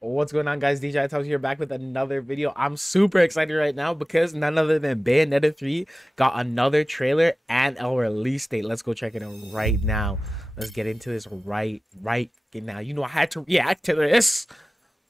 What's going on, guys? DJ iTubz here back with another video. I'm super excited right now because none other than Bayonetta 3 got another trailer and a release date. Let's go check it out right now. Let's get into this right right now. You know I had to react to this.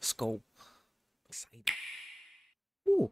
Let's go. Excited. Ooh.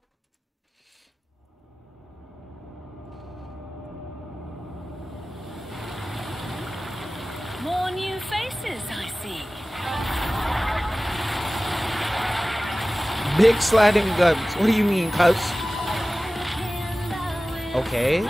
More new faces, I see. Big sliding guns. What do you mean, cuz? Okay.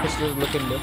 Pistol's looking good.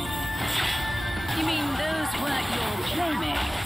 You mean those weren't your playmates?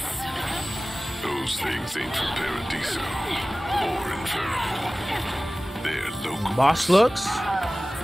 Those things ain't from Paradiso or Inferno. They're local. Boss looks.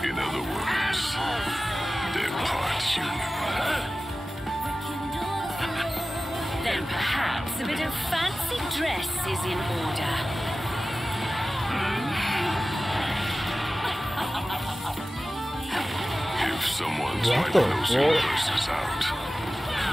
In other words, they're part human. Then perhaps a bit of fancy dress is in order. If someone's What wiping the those fuck? universes out,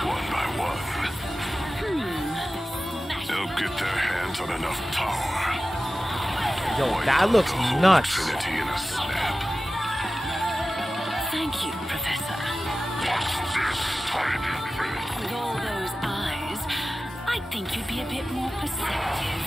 one by one, hmm. they'll get their hands on enough power. Yo, Wipe that looks nuts. Infinity in a snap. Thank you, Professor. What's this, tiny friend? With all those eyes, I think you'd be a bit more perceptive.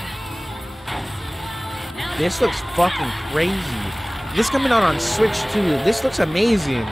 This looks fucking crazy. This coming out on Switch too. This looks amazing.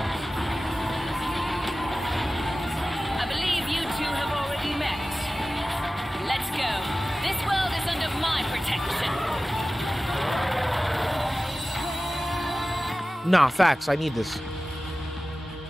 Nah, facts. I need this.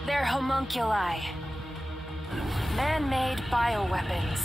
They're homunculi. Man-made bioweapons.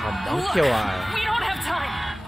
Homunculi. Look, we don't have time.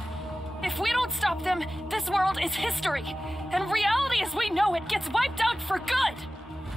If we don't stop them, this world is history, and reality as we know it gets wiped out for good.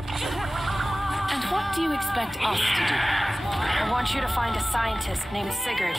And what do you expect us to do? I want you to find a scientist named Sigurd.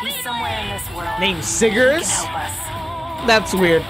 He's somewhere in this world. Name He can help us. That's weird.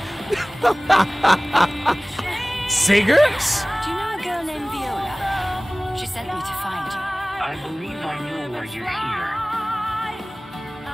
Siggers? Do you know a girl named Viola? She sent me to find you. I believe I know why you're here.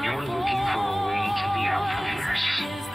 You're looking for a way to the Alphaverse.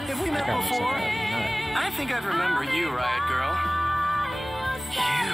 Have we met Kinda looks like before? I think I'd remember you, Riot Girl. You?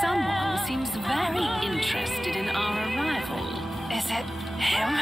Someone seems very interested in our arrival. Is it him?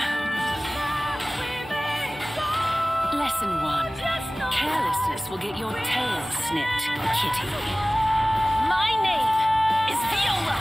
Lesson one. Carelessness will get your tail snipped, kitty. My name is Viola.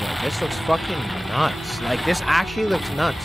Yo, this looks fucking nuts. Like, this actually looks nuts.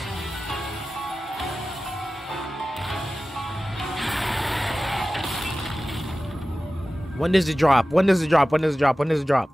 When does it drop? When does it drop? When does it drop? When does it drop?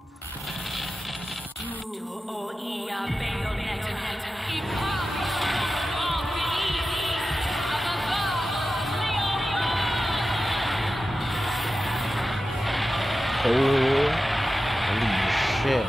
Holy shit.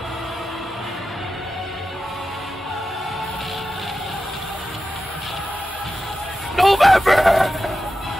November!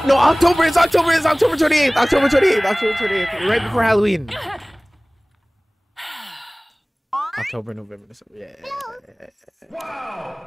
No, October. It's October. It's October 28th. October 28th. October 28th. Right before Halloween. October, November, December. Yeah. Wow.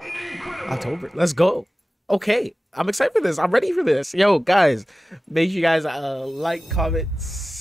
October. Let's go. Okay. I'm excited for this. I'm ready for this. Yo, guys, make sure you guys uh, like, comment,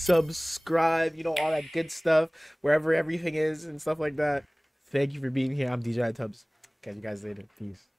subscribe, you know, all that good stuff, wherever everything is and stuff like that. Thank you for being here. I'm DJ iTubz. Catch you guys later. Peace.